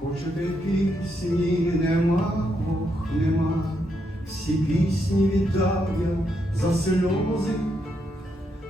Хочете пісні, нема, ох, нема, всі пісні віддав я за сльози,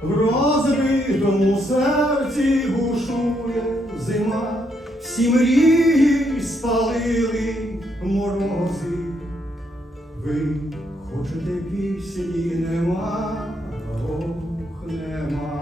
в розбитому серці бушує зима, всі мрії спалили морози. Ви хочете пісні, нема, ох, нема.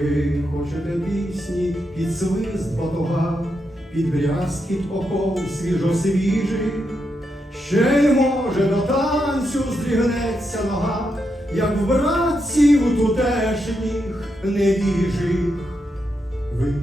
Ви хочете пісні під свист батога, під брязкіт оков свіжо-свіжих, ще й може до танцю здрігнеться нога, як в братців тутешніх невіжих. Ви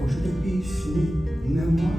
хочете пісні, нема,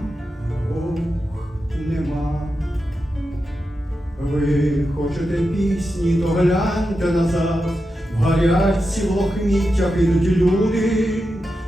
ох, нема. Ви хочете пісні, то гляньте назад, в гарячці лохміття підуть люди,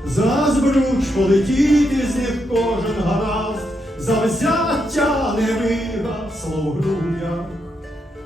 за збруч полетіти з них кожен гаразд, за взяття не вигасло в грудях.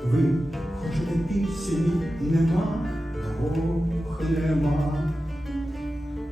Ви хочете пісні, нема, ох, нема.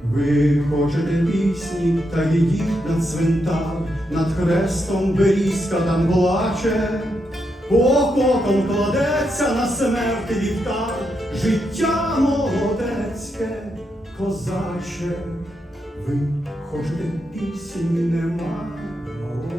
Ви хочете пісні, та йдіть на цвинтар, над хрестом берізка там плаче, покотом кладеться на смерти вівтар, життя молодецьке, козаче. Ви хочете пісні, нема, ох,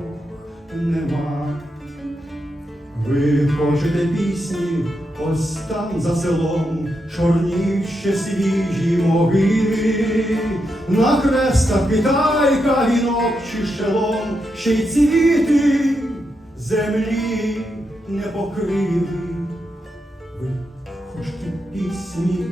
нема. Ви хочете пісні, ось там за селом, чорні ще свіжі могили, на хрестах китайка, вінок чи шелом, ще й цвіти землі не покрили.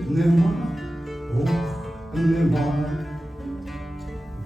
Нема, ох, нема.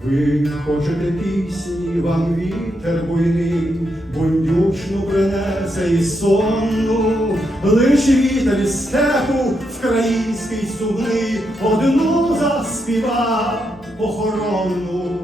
Ви хочете пісні, вам вітер буйний, бундючну принесе і сонну, лиш вітер із степу вкраїнський сумний, одну заспіва похоронну.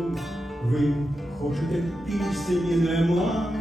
Ви хочете пісні, нема,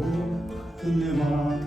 ох, нема.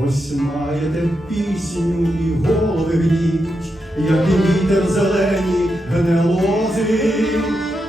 Ось маєте пісню і голови гніть, як і вітер зелені гнелози.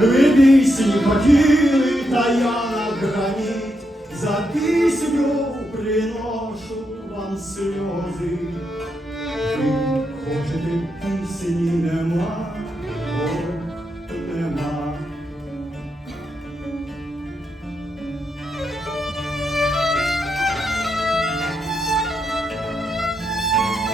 Ви пісні хотіли, та я на граніт, за пісню приношу вам сльози. Ви хочете пісні, нема,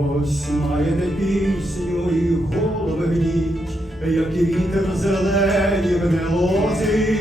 Ось маєте пісню і голови гніть, як і вітер зелені в нелозі,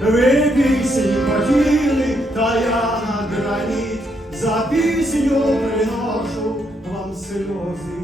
Ви пісні хотіли, та я на граніт, за пісню приношу вам сльози.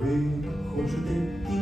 Ви хочете пісню,